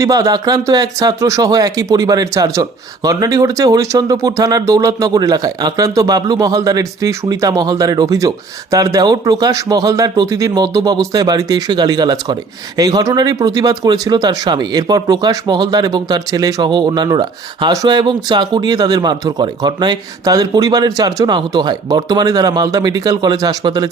প্রতিবাদ, আক্রান্ত এক ছাত্র সহ একই পরিবারের চারজন। ঘটনাটি ঘটেছে হরিশ্চন্দ্রপুর থানার দৌলতনগর এলাকায়। আক্রান্ত বাবলু মহলদারের স্ত্রী সুনিতা মহলদারের অভিযোগ, তার দেওর প্রকাশ মহলদার প্রতিদিন মদ্যপ অবস্থায় বাড়িতে এসে গালিগালাজ করে। এই ঘটনারই প্রতিবাদ করেছিল তার স্বামী। এরপর প্রকাশ মহলদার এবং তার ছেলে সহ অন্যান্যরা হাসুয়া এবং চাকু নিয়ে তাদের মারধর করে। ঘটনায় তাদের পরিবারের চারজন আহত হয়। বর্তমানে তারা মালদা মেডিকেল কলেজ হাসপাতালে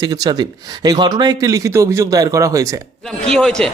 চিকিৎসাধীন। এই ঘটনায় একটি লিখিত অভিযোগ দায়ের করা হয়েছে। কি হয়েছে?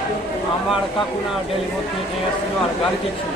আমার কাকুনা ডেলিভারি থেকে এসেছিল আর গাড়িতে ছিল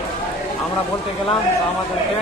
আমরা বলতে গেলাম তো আমাদেরকে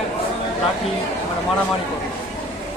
লাঠি মানে মারামারি করে।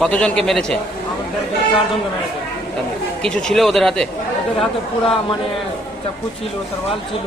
কতজনকে মেরেছে? আমাদেরকে চারজনকে মেরেছে। কিছু ছিল ওদের হাতে? ওদের হাতে পুরা মানে চাকু ছিল তরওয়াল ছিল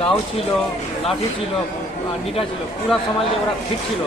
দাও ছিল লাঠি ছিল আর নিটা ছিল। পুরা সময় ওরা ঠিক ছিল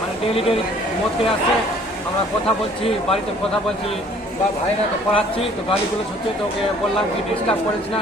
মানে ডেলি ডেলি মধ্যে আসে আমরা কথা বলছি বাড়িতে কথা বলছি বা ভাইরাকে পড়াচ্ছি তো গালিগুলো হচ্ছে তো ওকে বললাম কি ডিস্টার্ব করিস না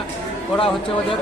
ওরা হচ্ছে ওদের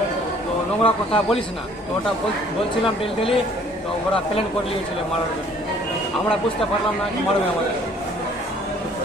তো নোংরা কথা বলিস না তো ওটা বল- বলছিলাম ডেলি ডেলি তো ওরা প্ল্যান করে নিয়েছিল মারার জন্য। আমরা বুঝতে পারলাম না কি মারবে আমাদের।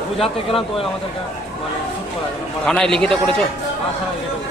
বুঝাতে গেলাম তো আমাদেরকে মানে শ্যুট করা গেল থানায় লিখিত করেছ? আশা লেগে গেছে।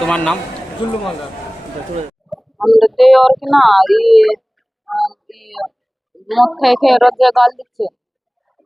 তোমার নাম? জুল্লু মালদার। কি না ইয়ে মদ খেয়ে খেয়ে রোজে গাল দিচ্ছে।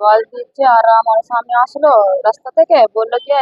গাল দিচ্ছে আর আমার স্বামী আসলো রাস্তা থেকে, বলল যে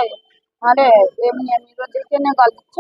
আরে, এমনি এমনি রোজে কেনে গাল দিচ্ছ?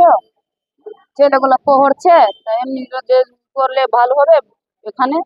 ছেলেগুলো পড়ছে তা এমনি রোজে করলে ভালো হবে এখানে?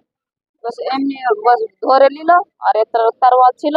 বস এমনি বস, ধরে নিল, আর তারওয়াল ছিল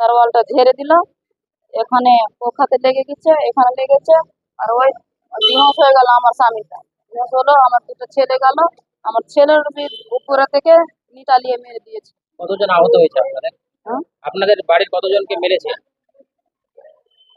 তারওয়ালটা ঝেড়ে দিল। এখানে পোখাতে লেগে গেছে, এখানে লেগেছে, আর ওই বিহস হয়ে গেল আমার স্বামীটা। বিহস হলো, আমার দুটো ছেলে গেল, আমার ছেলের উপরে থেকে নিটালিয়ে মেরে দিয়েছে। কতজন আহত হয়েছে আপনাদের? আপনাদের বাড়ির কতজনকে মেরেছে?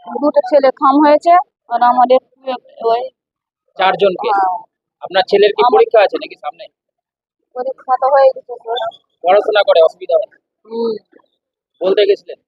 দুটো ছেলে খাম হয়েছে আর একটু ওই। চারজনকে? আহ, আপনার ছেলের কি পরীক্ষা আছে নাকি সামনে? পরীক্ষা তো হয়ে গেছে পড়াশোনা করে অসুবিধা হয়? বলতে গেছিলেন?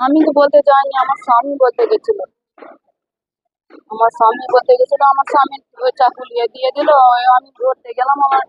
আমি তো বলতে চাইনি আমার স্বামী বলতে গেছিল। আমার স্বামী বলতে গেছিল আমার স্বামী ওই চাকু নিয়ে দিয়ে দিল আমি ধরতে গেলাম আমার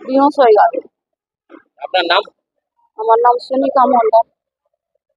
বিহস হয়ে গেল। আপনার নাম? আমার নাম সুনিতা মন্ডল